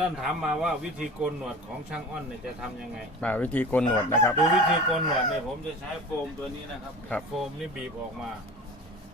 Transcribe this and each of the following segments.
ดอนถามมาว่าวิธีโกนหนวดของช่างอ้อนเนี่ยจะทำยังไงมาวิธีโกนหนวดนะครับ ดูวิธีโกนหนวดเนี่ยผมจะใช้โฟมตัวนี้นะครับ ครับ โฟมนี่บีบออกมา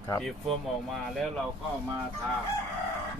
ครับบีบโฟมออกมาแล้วเราก็มาทา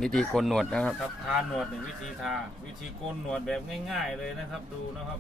วิธีโกนหนวดนะครับ ครับทาหนวดเนี่ยวิธีทา วิธีโกนหนวดแบบง่าย ๆ เลยนะครับ ดูนะครับ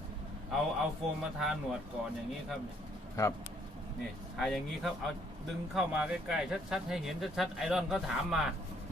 เอาเอาโฟมมาทาหนวดก่อนอย่างนี้ครับ ครับ นี่ทาอย่างนี้ครับ เอา ดึงเข้ามาใกล้ๆชัดๆให้เห็นชัดๆไอรอนก็ถามมา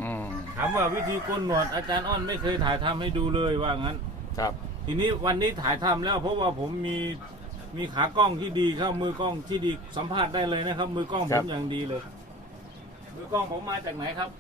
อืมถามว่าวิธีโกนหนวดอาจารย์อ้อนไม่เคยถ่ายทำให้ดูเลยว่างั้น ครับ ทีนี้วันนี้ถ่ายทำแล้วเพราะว่าผมมีมีขากล้องที่ดีครับมือกล้องที่ดีสัมภาษณ์ได้เลยนะครับ มือกล้องผมอย่างดีเลย มือกล้องผมมาจากไหนครับ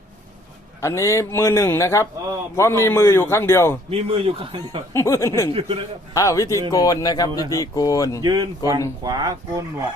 อันนี้มือหนึ่งนะครับอ๋อเพราะมีมืออยู่ข้างเดียว มีมืออยู่ข้างเดียวมือหนึ่ง ดูนะครับ อ้าววิธีโกนนะครับ ดูนะครับ วิธีโกนยืนโกฝั่นงขวาโกนหนวด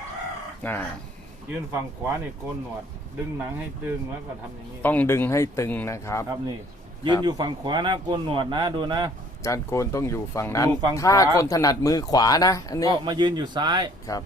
อ่า ยืนฝั่งขวาเนี่ยโกนหนวด ดึงหนังให้ตึงแล้วก็ทำอย่างนี้ต้องดึงให้ตึงนะครับ ครับนี่ ยืนอยู่ฝั่งขวานะโกนหนวดนะดูนะ การโกนต้องอยู่ฝั่งนั้น อยู่ฝั่งขวา ถ้าคนถนัดมือขวานะ อันนี้ก็มายืนอยู่ซ้ายครับ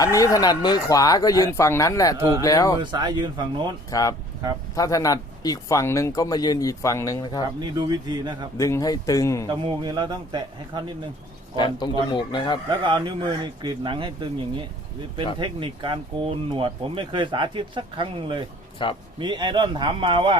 อันนี้ถนัดมือขวาก็ยืนฝั่งนั้นแหละถูกแล้วเอออันนี้มือซ้ายยืนฝั่งโน้นครับ ครับถ้าถนัดอีกฝั่งหนึ่งก็มายืนอีกฝั่งหนึ่งนะคครัรับ บนี่ดูวิธีนะครับดึงให้ตึง จมูกนี่เราต้องแตะให้เขานิดนึง แตะตรงจมูกนะครับ แล้วก็เอานิ้วมือนี่กรีดหนังให้ตึงอย่างนี้นี่เป็นครับ เทคนิคการโกนหนวด ผมไม่เคยสาธิตสักครั้งหนึ่งเลย ครับมีไอดอลถามมาว่า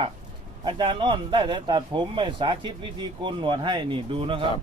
อาจารย์อ้อนได้แต่ตัดผมไม่สาธิตวิธีโกนหนวดให้นี่ดูนะครับ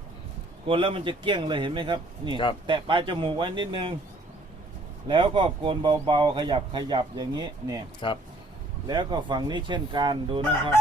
โกนแล้วมันจะเกลี้ยงเลยเห็นไหมครับ นี่ครับ แตะปลายจมูกไว้นิดนึง แล้วก็โกนเบาๆขยับขยับอย่างนี้เนี่ย ครับ แล้วก็ฝั่งนี้เช่นกันดูนะครับ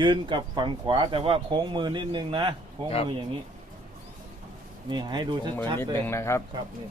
ยืนกับฝั่งขวาแต่ว่าโค้งมือนิดนึงนะโค้งมืออย่างนี้ นี่ให้ดูลงมือชัดนิดๆเลนึยงนะครับ ครับนี่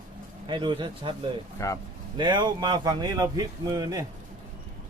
ให้ดูชัดๆเลย ครับ แล้วมาฝั่งนี้เราพลิกมือเนี่ย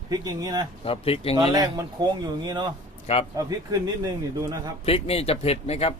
พลิกอย่างนี้นะเราพลิกอย่างตอนนี้แรนะกมันโค้งอยู่อย่างนี้เนาะครับเราพลิกขึ้นนิดนึงนี่ดูนะครับพลิกนี่จะเผ็ดไหมครับ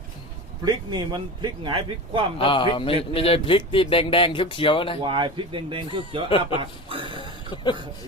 พลิกนี่มันพลิกหงายพลิกคว่ำแต่อ่าพลิกไม่เผ็ดไม่ใช่พลิกที่แดงแดงๆเขียวๆนะวายพลิกแดงๆเขียวๆอ้าปาก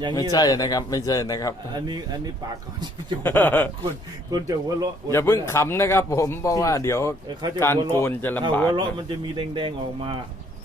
อย่างไม่นี้ใช่นะครับ ไม่ใช่นะครับ อันนี้อันนี้ปากเขาจะคนคนจะหัวเราะอย่าเพิ่งขำนะครับ ผมเพราะว่าเดี๋ยวเออเขาจะการหัวโกเะนจะลำถ้บากหัวเราะนะมันจะมีแดงๆออกมา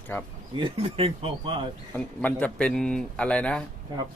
ครับมีแดงๆออกมามันมันจะเป็นอะไรนะครับ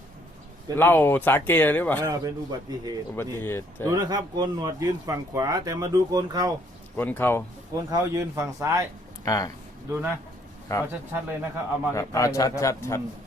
เหล้าสาเกหรือเปล่าอ่าเป็นอุบัติเหตุอุบัติเหตุนี่ดูนะครับโกนหนวดยืนฝั่งขวา แต่มาดูโกนเข่าคนเขาโกนเข่ายืนฝั่งซ้าย อ่า ดูนะครับเอาชัดๆเลยนะครับเอามาครับใกล้ๆเลยเอาชัดครับชัดอืม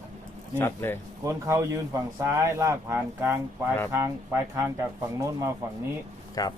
นี่ชัดเลยโกนเข่ายืนฝั่งซ้ายลากผ่านกลางปลายครับ คางปลายคางจากฝั่งโน้นมาฝั่งนี้ ครับ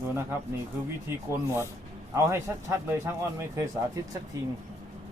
ดูนะครับ นี่คือวิธีโกนหนวด เอาให้ชัดๆเลยช่างอ้อนไม่เคยสาธิตสักที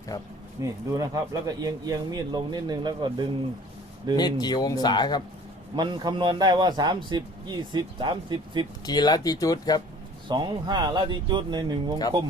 ครับ นี่ดูนะครับ แล้วก็เอียงเอียงมีดลงนิดนึงแล้วก็ดึงดึงนี่กี่องศาครับ มันคำนวณได้ว่า 30 20 30 10 กี่ลัติจูดครับ2 5ลาติจูดในหนึ่งวงครับ กลม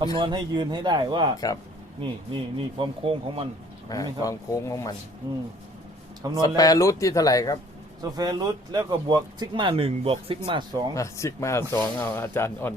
คำนวณให้ยืนให้ได้ว่า ครับ นี่นี่นี่ความโค้งของมันเห็นอ่าไหมคครับวามโค้งของมันอืมคำนวสณแปแล้วรรูทที่เท่าไหร่ครับสเฟรุตแล้วก็บวกซิกมาหนึ่งบวกซิกมาสอง ซิกมาสองเอาอาจารย์อ่อน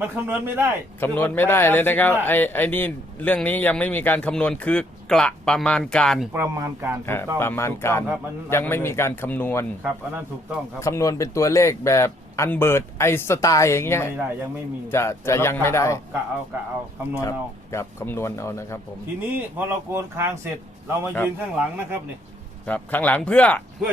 มันคำนวณไม่ได้คำนวณไม่ได้เลยนะครับซิกมาไอ้ไอ้นี่เรื่องนี้ยังไม่มีการคำนวณคือกระประมาณการ ประมาณการถูอ่ากต้องประมาณถูการต้องครับอันนั้นยังไม่มีการคำนวณครับอันนั้นถูกต้องครับคำนวณเป็นตัวเลขแบบอันเบิร์ตไอน์สไตล์อย่างเงี้ยไม่ได้ยังไม่มีจะจะยังไม่ได้กะเอากะเอาคำนวณครับเอากับคำนวณเอานะครับผมทีนี้พอเราโกนคางเสร็จเรามาครับยืนข้างหลังนะครับนี่ครับข้างหลังเพื่อเพื่อ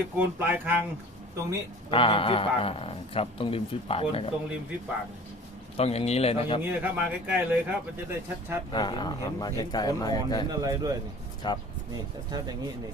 จะโกนปลายคางตรงนี้ตรงอ่าริมฝีปากอ่าอ่าครับตรงริมฝีปากโกนนะครับตรงริมฝีปาก ต้องอย่างนี้เลยต้องนะอครับย่างนี้เลยครับมาใกล้ๆเลยครับ มันจะได้ชัดๆเลยอ่าเห็นเห็นมาเห็นใกล้ขๆนมาอ่อนใกล้ๆ เห็นอะไรด้วยนี่ครับ นี่ชัดๆอย่างนี้นี่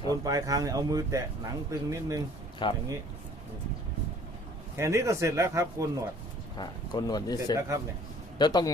โกนปลายคางเนี่ยเอามือแตะหนังตึงนิดนึงครับ อย่างนี้แค่นี้ก็เสร็จแล้วครับโกนหนวดอ่าโกนหนวดนี่เสร็จเสร็จแล้วครับเนี่ยแล้วต้อง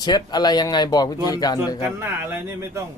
เช็ดอะไรยังไงบอกวิส่วธีนการส่วนเลยคกัรับนหน้าอะไรนี่ไม่ต้อง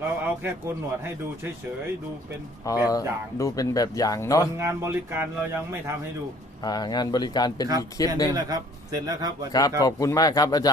เราเอาแค่โกนหนวดให้ดูเฉยๆดูเป็นอ๋อแบบอย่างดูเป็นแบบอย่างส่เนาะวนงานบริการเรายังไม่ทำให้ดู อ่างานบริการเป็นครับอีกคลิปแค่หนึ่งนี้แหละครับ เสร็จแล้วครับสวัสดี ครับขอบคุณมากครับอาจารย์